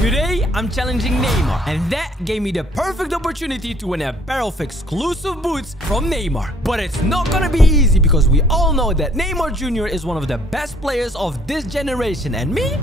Today, I'm challenging Neymar, and that gave me the perfect opportunity to win a pair of exclusive boots from Neymar. But it's not gonna be easy because we all know that Neymar Jr. is one of the best players of this generation, and me?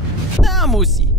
I'm Oussi.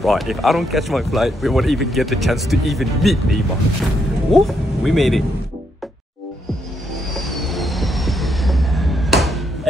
Right, if I don't catch my flight, we won't even get the chance to even meet Neymar. Woof, we made it.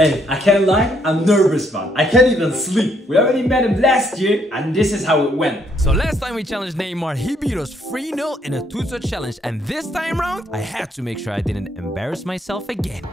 Hey, I can't lie, I'm nervous, man. I can't even sleep. We already met him last year, and this is how it went. So last time we challenged Neymar, he beat us 3-0 in a two-touch challenge. And this time round, I had to make sure I didn't embarrass myself again.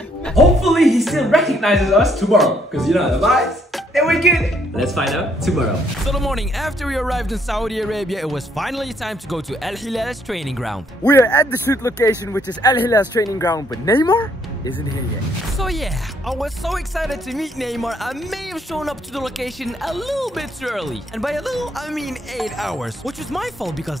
Hopefully, he still recognizes us tomorrow, because you know the vibes. Then we're. Let's find out tomorrow. So the morning after we arrived in Saudi Arabia, it was finally time to go to Al Hilal's training ground. We are at the shoot location, which is Al Hilal's training ground, but Neymar isn't here yet. So yeah, I was so excited to meet Neymar, I may have shown up to the location a little bit too early. And by a little, I mean 8 hours, which was my fault because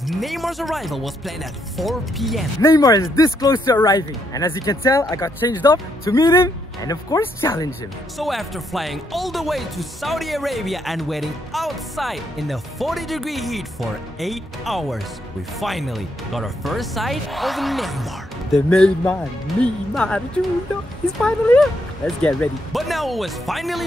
Neymar's arrival was planned at 4 p.m. Neymar is this close to arriving, and as you can tell, I got changed up to meet him and of course challenge him. So after flying all the way to Saudi Arabia and waiting outside in the 40 degree heat for 8 hours, we finally got our first sight of Neymar. The Neymar, Neymar Jr. is finally here. Let's get ready. But now it was finally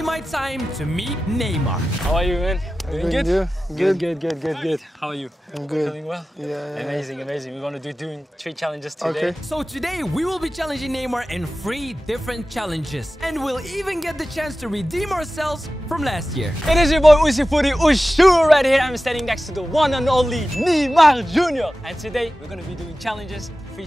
my time to meet Neymar. How are you, man? Doing good? you? Good, good, good, good, good. How are you? I'm good. Feeling well? Yeah, yeah. Amazing, amazing. We're gonna do doing three challenges today. Okay. So today we will be challenging Neymar in three different challenges. And we'll even get the chance to redeem ourselves from last year. It is your boy Usifuri Ushuru right here. I'm standing next to the one and only Neymar Jr. And today we're gonna be doing challenges, three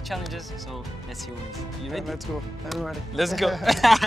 challenges. So let's see who wins. You ready? Let's go. I'm ready. Let's go.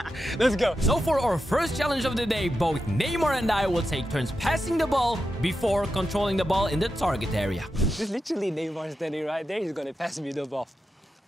let's go. So for our first challenge of the day, both Neymar and I will take turns passing the ball before controlling the ball in the target area. This is literally Neymar standing right there. He's gonna pass me the ball.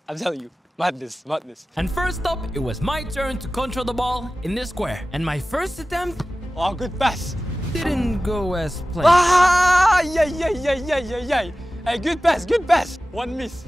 I'm telling you, madness, madness. And first up, it was my turn to control the ball in the square. And my first attempt Oh, good pass. didn't go as planned. Ah, yeah, yeah, yeah, yeah, yeah, yeah. Hey, good pass, good pass. One miss.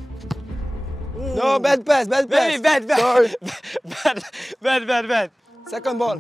No, bad pass, bad pass. Very bad, bad. Sorry. bad, bad, bad, bad. Second ball.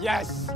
Yes.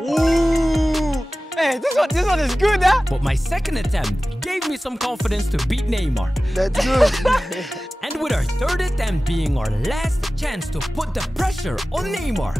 Ooh. Hey, this one, this one is good, huh? But my second attempt gave me some confidence to beat Neymar. That's good. And with our third attempt being our last chance to put the pressure on Neymar,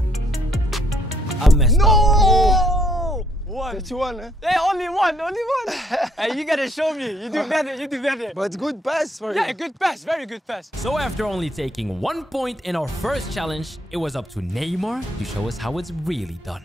I messed up. No. One. That's one, eh? Hey, only one, only one. hey, you gotta show me. You do better, you do better. But good pass for you. Yeah, good pass, very good pass. So after only taking one point in our first challenge, it was up to Neymar to show us how it's really done.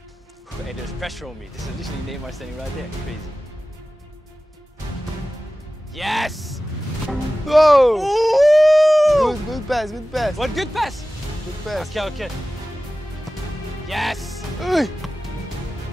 Hey, there's pressure on me. This is literally Neymar standing right there. Crazy. Yes. Whoa! Ooh. Good, good pass, good pass. What good pass? Good pass. Okay, okay. Yes. Uy.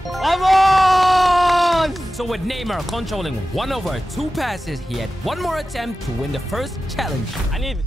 Come on! So with Neymar controlling one over two passes, he had one more attempt to win the first challenge. I need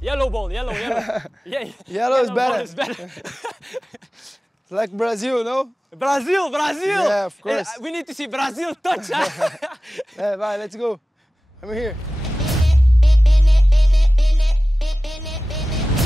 yellow ball, yellow, yellow. yeah, Yellow is ball better. is better. Like Brazil, no? Brazil, Brazil. Yeah, of course. Uh, we need to see Brazil touch. Hey, bye, let's go. I'm here.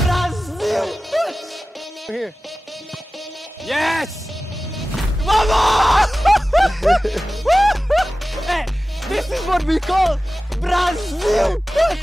Brazil touch. I'm here. Yes. Vamos! hey, this is what we call Brazil touch.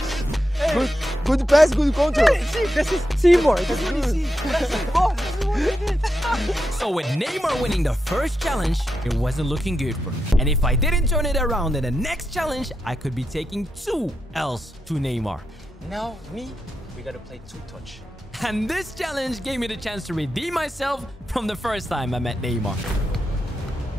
Good, good pass, good control. See, this is Seymour. This is. Brazil ball. This is what we did. So with Neymar winning the first challenge, it wasn't looking good for me. And if I didn't turn it around in the next challenge, I could be taking two L's to Neymar. Now, me, we gotta play two touch. And this challenge gave me the chance to redeem myself from the first time I met Neymar.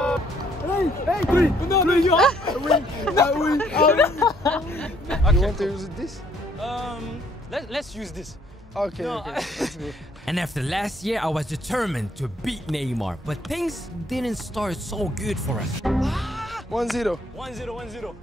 You want to use this? Um, let, let's use this. Okay, No, okay. I- And after last year, I was determined to beat Neymar. But things didn't start so good for us. 1-0. 1-0, 1-0.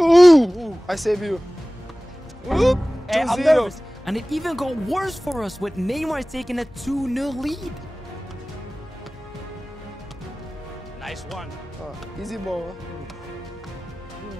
Ooh! I save you. Whoop! Hey, I'm 2-0. nervous. And it even got worse for us with Neymar taking a 2-0 lead. Nice one. Oh, easy ball. Hmm.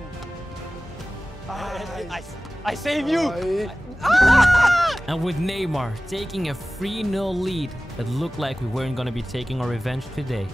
Ah, I, I save you. Aí. Ah! And with Neymar taking a 3-0 lead, it looked like we weren't going to be taking our revenge today.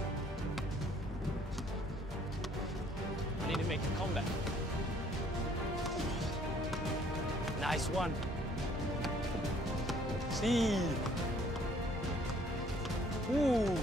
I need to make a comeback. Nice one. See. Ooh.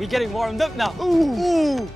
We're getting warmed up now. Ooh. Ooh.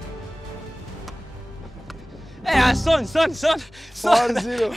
Hey, uh, son, son, son, son. 4-0.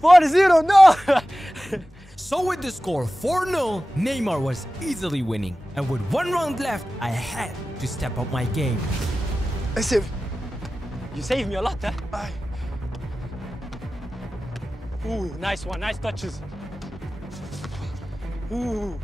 4-0, no! So with the score 4-0, Neymar was easily winning. And with one round left, I had to step up my game. I save. you saved me a lot, huh? Ai. Ooh, nice one, nice touches. Ooh.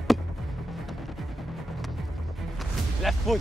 Left foot.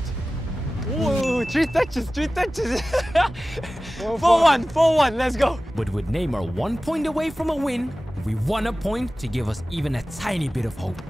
Ooh, three touches, three touches. One 4 1, 4 1, let's go. But with Neymar one point away from a win, we won a point to give us even a tiny bit of hope.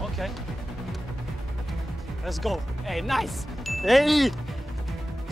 Okay. Let's go. Hey, nice. Hey.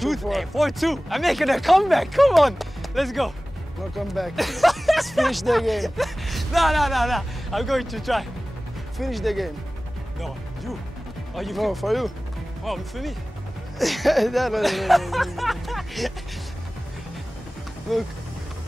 Two, four. hey, 4 2. I'm making a comeback. Come on. Let's go. No comeback. Let's finish the game. No, no, no, no. I'm going to try. Finish the game. No, you. Oh, you. No, for you. Oh, for me. No, no, no. Look.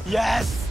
Yes.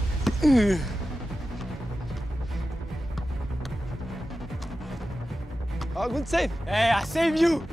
Oh, good save. Hey, I saved you.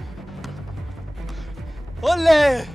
Ole.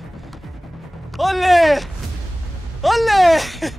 Ole. Ole.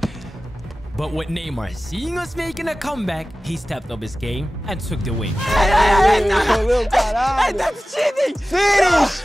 But with Neymar seeing us making a comeback, he stepped up his game and took the win. Ei, Valeu, caralho. That's cheating. Finish.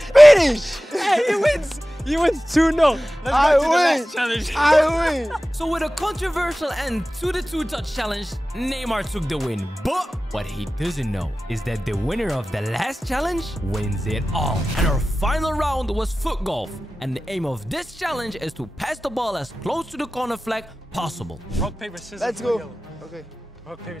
Finish. hey, he wins. He wins 2 0. Let's I go to the win. next challenge. I win. So with a controversial end to the two-touch challenge, Neymar took the win. But what he doesn't know is that the winner of the last challenge wins it all. And our final round was foot golf. And the aim of this challenge is to pass the ball as close to the corner flag possible. Rock, paper, scissors. Let's go. yellow. Okay. Rock, paper,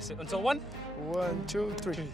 scissors. Until one. One, two, three.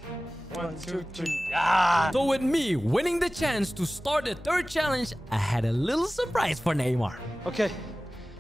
One, two, three. Ah. So with me winning the chance to start the third challenge, I had a little surprise for Neymar. Okay.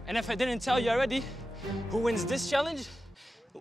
And if I didn't tell you already, who wins this challenge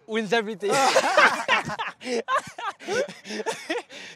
wins everything.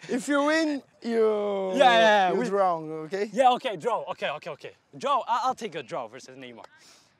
If you win, you. Yeah, yeah, You we- wrong, okay? yeah, okay, draw. Okay, okay, okay. Draw. I- I'll take a draw versus Neymar.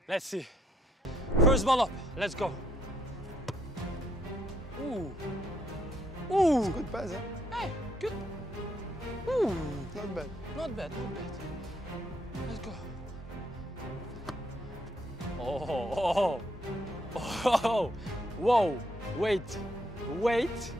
Let's see. First ball up. Let's go. Ooh. Ooh. Good pass, huh? Hey, good. Ooh. Not bad. Not bad, not bad. Let's go. Oh, oh, oh, oh, whoa, wait, wait,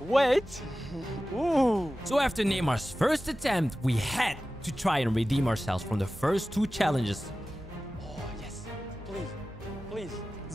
wait. Ooh. So after Neymar's first attempt, we had to try and redeem ourselves from the first two challenges.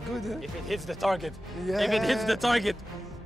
Good, huh? If it hits the target. If it hits the target.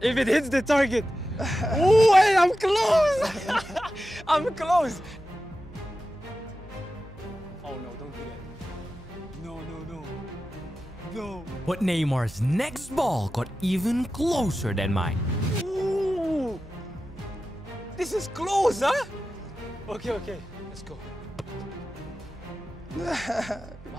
If it hits the target. Ooh, hey, I'm close. I'm close. Oh, no, don't do that. No, no, no. No. But Neymar's next ball got even closer than mine. Ooh. This is close, huh? Okay, okay. Let's go. vamos,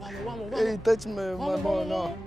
vamos, vamos, vamos. Hey, touch my, my Vamos, ball vamos, now. vamos.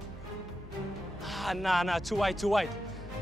Ah, nah, nah, too wide, too wide.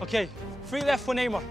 Okay, free left for Neymar.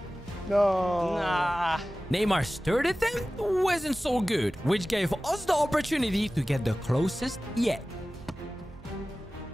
No. Nah. Neymar's third attempt wasn't so good, which gave us the opportunity to get the closest yet.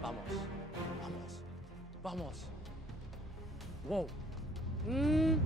Vamos. Vamos. Vamos. Whoa. Mm.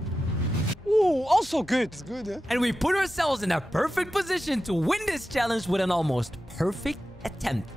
Ooh, also good. It's good, huh? And we put ourselves in a perfect position to win this challenge with an almost perfect attempt.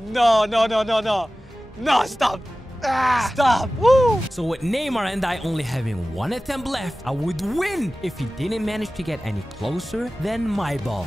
No, no, no, no, no. No, stop. Ah, stop. Woo. So with Neymar and I only having one attempt left, I would win if he didn't manage to get any closer than my ball.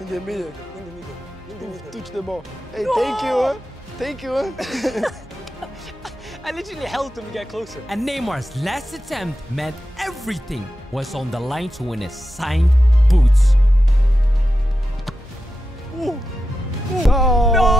In the middle. In the middle. In the middle. Touch the ball. Hey, thank you, huh? Thank you, huh? I literally helped him get closer. And Neymar's last attempt meant everything was on the line to win his signed boots. Ooh. No. No!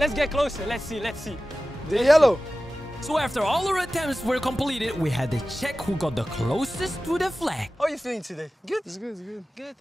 Wait, let's get closer. Let's see, let's see. The yellow. So after all our attempts were completed, we had to check who got the closest to the flag. How are you feeling today? Good. It's good, it's good. Good.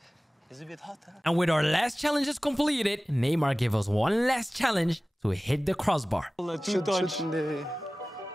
It's a bit hot, huh? And with our last challenges completed, Neymar gave us one last challenge to hit the crossbar. Two Shoot, shoot in the,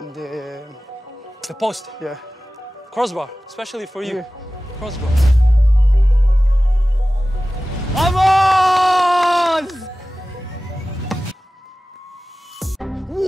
in the, um, The post. yeah. Crossbar. Especially for you. Yeah. Crossbar. Vamos!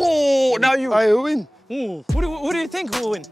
Whoa! Now you. I win. Ooh, who, do, who do you think will win?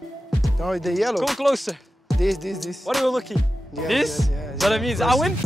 No, the yellow. Come closer. This, this, this. What are you looking? Yeah, this? yeah, yeah, so that yeah. means I win?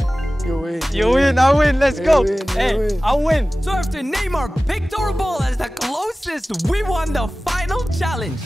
You win. You win, I win. Let's You go. win, hey, win. I win. So after Neymar picked our ball as the closest, we won the final challenge.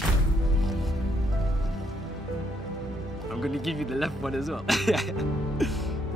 I'm gonna give you the left one as well.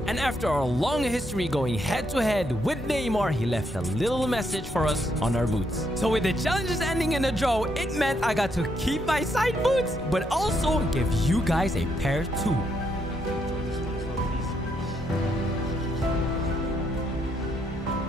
And after our long history going head to head with Neymar, he left a little message for us on our boots. So with the challenges ending in a draw, it meant I got to keep my side boots, but also give you guys a pair too.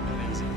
Amazing.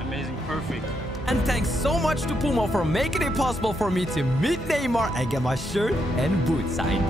Amazing, perfect. And thanks so much to Puma for making it possible for me to meet Neymar and get my shirt and boots signed.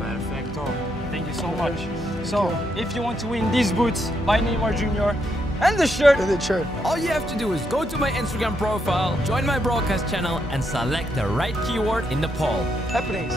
Perfecto. So much. So, if you want to win these boots by Neymar Jr. and the shirt, And the shirt. All you have to do is go to my Instagram profile, join my broadcast channel, and select the right keyword in the poll. Happenings.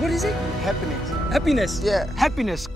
what is it? Happiness. Happiness. Yeah. Happiness.